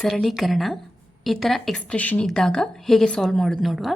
ಸರಳೀಕರಣ. ಈ ಥರ ಎಕ್ಸ್ಪ್ರೆಷನ್ ಇದ್ದಾಗ ಹೇಗೆ ಸಾಲ್ವ್ ಮಾಡೋದು ನೋಡುವ?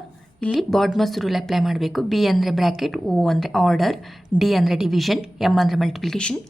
ಇಲ್ಲಿ ಬಾಡ್ಮಸ್ ರೂಲ್ ಅಪ್ಲೈ ಮಾಡಬೇಕು. ಬಿ ಅಂದರೆ ಬ್ರ್ಯಾಕೆಟ್ ಓ ಅಂದರೆ ಆರ್ಡರ್ ಡಿ ಅಂದರೆ ಡಿವಿಷನ್ ಎಂ ಅಂದರೆ ಮಲ್ಟಿಪ್ಲಿಕೇಶನ್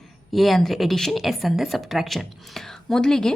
ಎ ಅಂದರೆ ಎಡಿಷನ್ ಎಸ್ ಅಂದರೆ ಸಬ್ಟ್ರಾಕ್ಷನ್ ಮೊದಲಿಗೆ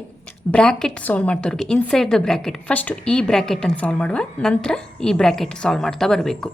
ಬ್ರ್ಯಾಕೆಟ್ ಸಾಲ್ವ್ ಮಾಡ್ತವ್ರಿಗೆ ಇನ್ಸೈಡ್ ದ ಬ್ರ್ಯಾಕೆಟ್ ಫಸ್ಟ್ ಈ ಬ್ರ್ಯಾಕೆಟನ್ನು ಸಾಲ್ವ್ ಮಾಡುವ, ನಂತರ ಈ ಬ್ರ್ಯಾಕೆಟ್ ಸಾಲ್ವ್ ಮಾಡ್ತಾ ಬರಬೇಕು.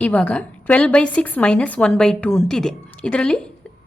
ಇವಾಗ twelve by six minus one by two ಅಂತಿದೆ ಇದರಲ್ಲಿ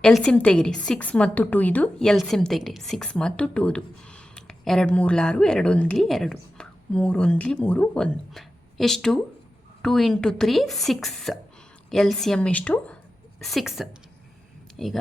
ಎಲ್ಸಿಮ್ ತೆಗಿರಿ. ಸಿಕ್ಸ್ ಮತ್ತು ಟೂ ಇದು ಎಲ್ಸಿಮ್ ತೆಗಿರಿ. ಸಿಕ್ಸ್ ಮತ್ತು ಟೂದು ಎರಡು ಮೂರ್ಲಾರು ಎರಡು ಒಂದ್ಲಿ ಎರಡು. ಮೂರು ಒಂದ್ಲಿ ಮೂರು ಒಂದು. ಎಷ್ಟು? Two into three six L C M ಎಷ್ಟು? ಸಿಕ್ಸ್ ಈಗ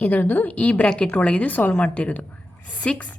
ಇದರದ್ದು ಈ ಬ್ರ್ಯಾಕೆಟ್ ಒಳಗಿದ್ದು ಸಾಲ್ವ್ ಮಾಡ್ತಿರೋದು. ಸಿಕ್ಸ್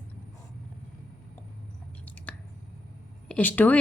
ಎಷ್ಟು?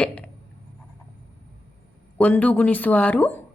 ಒಂದು ಗುಣಿಸು ಆರು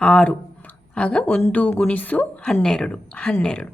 ಆರು. ಆಗ ಒಂದು ಗುಣಿಸು ಹನ್ನೆರಡು ಹನ್ನೆರಡು.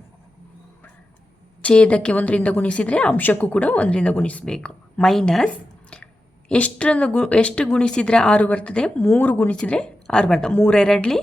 ಛೇದಕ್ಕೆ ಒಂದರಿಂದ ಗುಣಿಸಿದರೆ ಅಂಶಕ್ಕೂ ಕೂಡ ಒಂದರಿಂದ ಗುಣಿಸಬೇಕು. ಮೈನಸ್ ಎಷ್ಟರಿಂದ ಗು, ಎಷ್ಟು ಗುಣಿಸಿದರೆ ಆರು ಬರ್ತದೆ? ಮೂರು ಗುಣಿಸಿದರೆ ಆರು ಬರ್ತದೆ. ಮೂರೆರಡ್ಲಿ,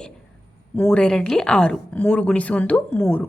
ಮೂರೆರಡಲಿ ಆರು. ಮೂರು ಗುಣಿಸು ಒಂದು, ಮೂರು.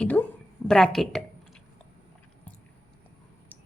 ಇದು ಬ್ರ್ಯಾಕೆಟ್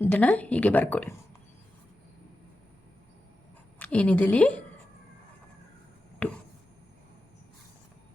ಇದನ್ನು ಹೀಗೆ ಬರ್ಕೊಳ್ಳಿ. ಏನಿದೆ ಇಲ್ಲಿ ಟು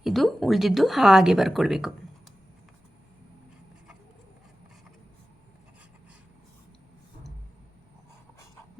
ಇದು ಉಳಿದಿದ್ದು ಹಾಗೆ ಬರ್ಕೊಳ್ಬೇಕು.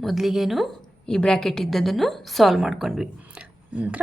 ಮೊದಲಿಗೇನು ಈ ಬ್ರ್ಯಾಕೆಟ್ ಇದ್ದದನ್ನು ಸಾಲ್ವ್ ಮಾಡ್ಕೊಂಡ್ವಿ. ನಂತರ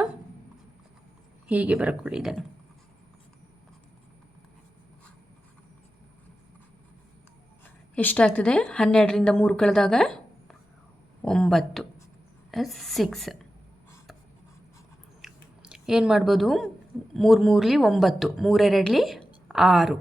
ಹೀಗೆ ಬರ್ಕೊಳ್ಳಿ ಇದನ್ನು. ಎಷ್ಟಾಗ್ತದೆ? ಹನ್ನೆರಡರಿಂದ ಮೂರು ಕಳೆದಾಗ ಒಂಬತ್ತು ಸಿಕ್ಸ್ ಏನು ಮಾಡ್ಬೋದು? ಮೂರು ಮೂರಲಿ ಒಂಬತ್ತು, ಮೂರೆರಡಲಿ ಆರು.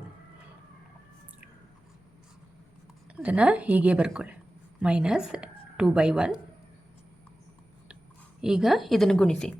ಅದನ್ನು ಹೀಗೆ ಬರ್ಕೊಳ್ಳಿ. Minus two by one. ಈಗ ಇದನ್ನು ಗುಣಿಸಿ.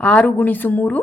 ಆರು ಗುಣಿಸು ಮೂರು,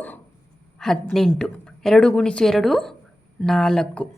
ಹದಿನೆಂಟು. ಎರಡು ಗುಣಿಸು ಎರಡು, ನಾಲ್ಕು.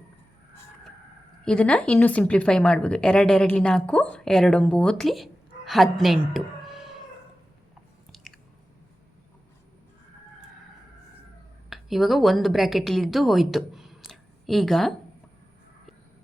ಇದನ್ನು ಇನ್ನೂ ಸಿಂಪ್ಲಿಫೈ ಮಾಡ್ಬೋದು. ಎರಡೆರಡಲಿ ನಾಲ್ಕು ಎರಡೊಂಬತ್ತಲಿ ಹದಿನೆಂಟು. ಇವಾಗ ಒಂದು ಬ್ರ್ಯಾಕೆಟಲ್ಲಿದ್ದು ಹೋಯಿತು. ಈಗ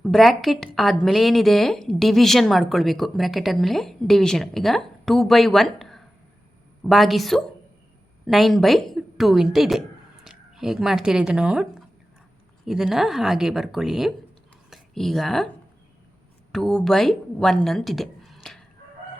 ಬ್ರ್ಯಾಕೆಟ್ ಆದಮೇಲೆ ಏನಿದೆ? ಡಿವಿಷನ್ ಮಾಡ್ಕೊಳ್ಬೇಕು. ಬ್ರ್ಯಾಕೆಟ್ ಆದಮೇಲೆ ಡಿವಿಷನ್. ಈಗ ಟೂ ಬೈ ಒನ್ ಭಾಗಿಸು ನೈನ್ ಬೈ ಟೂ ಅಂತ ಇದೆ. ಹೇಗೆ ಮಾಡ್ತೀರಾ ಇದನ್ನು? ಇದನ್ನು ಹಾಗೆ ಬರ್ಕೊಳ್ಳಿ. ಈಗ ಟೂ ಬೈ ಒನ್ ಅಂತಿದೆ.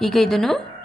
ಈಗ ಇದನ್ನು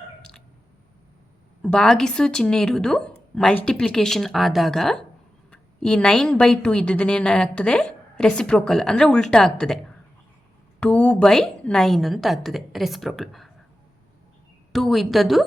ಭಾಗಿಸು ಚಿಹ್ನೆ ಇರುವುದು ಮಲ್ಟಿಪ್ಲಿಕೇಶನ್ ಆದಾಗ ಈ ನೈನ್ ಬೈ ಟು ಇದ್ದದನ್ನೇನಾಗ್ತದೆ ರೆಸಿಪ್ರೋಕಲ್ ಅಂದರೆ ಉಲ್ಟಾ ಆಗ್ತದೆ. ಟೂ ಬೈ ನೈನ್ ಅಂತ ಆಗ್ತದೆ ರೆಸಿಪ್ರೋಕಲ್ ಟೂ ಇದ್ದದ್ದು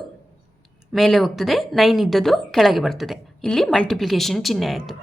ಮೇಲೆ ಹೋಗ್ತದೆ, ನೈನ್ ಇದ್ದದ್ದು ಕೆಳಗೆ ಬರ್ತದೆ. ಇಲ್ಲಿ ಮಲ್ಟಿಪ್ಲಿಕೇಶನ್ ಚಿಹ್ನೆ ಆಯಿತು.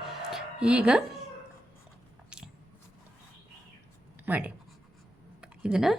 ಈಗ ಮಾಡಿ. ಇದನ್ನು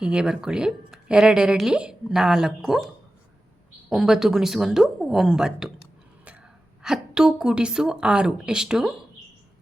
ಹೀಗೆ ಬರ್ಕೊಳ್ಳಿ. ಎರಡೆರಡಲಿ ನಾಲ್ಕು, ಒಂಬತ್ತು ಗುಣಿಸು ಒಂದು, ಒಂಬತ್ತು. ಹತ್ತು ಕೂಡಿಸು ಆರು. ಎಷ್ಟು?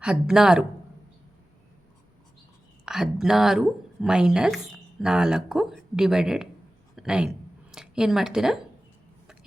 ಹದಿನಾರು. ಹದಿನಾರು ಮೈನಸ್ ನಾಲ್ಕು ಡಿವೈಡೆಡ್ ನೈನ್. ಏನು ಮಾಡ್ತೀರಾ?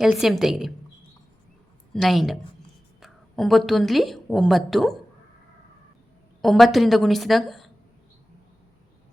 ಎಲ್ ಸಿ ಎಂ ತೆಗಿರಿ ನೈನ್. ಒಂಬತ್ತು ಒಂದ್ಲಿ ಒಂಬತ್ತು. ಒಂಬತ್ತರಿಂದ ಗುಣಿಸಿದಾಗ?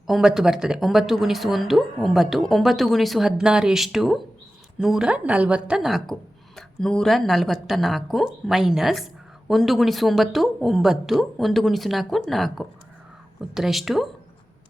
ಒಂಬತ್ತು ಬರ್ತದೆ. ಒಂಬತ್ತು ಗುಣಿಸು ಒಂದು, ಒಂಬತ್ತು. ಒಂಬತ್ತು ಗುಣಿಸು ಹದಿನಾರು ಎಷ್ಟು? ನೂರ ನಲವತ್ತ ನಾಲ್ಕು. ನೂರ ನಲವತ್ತ ನಾಲ್ಕು ಮೈನಸ್ ಒಂದು ಗುಣಿಸು ಒಂಬತ್ತು ಒಂಬತ್ತು ಒಂದು ಗುಣಿಸು ನಾಲ್ಕು ನಾಲ್ಕು ಉತ್ತರ ಎಷ್ಟು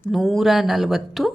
ನೂರ ನಲವತ್ತು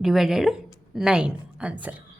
ಡಿವೈಡೆಡ್ ನೈನ್ ಆನ್ಸರ್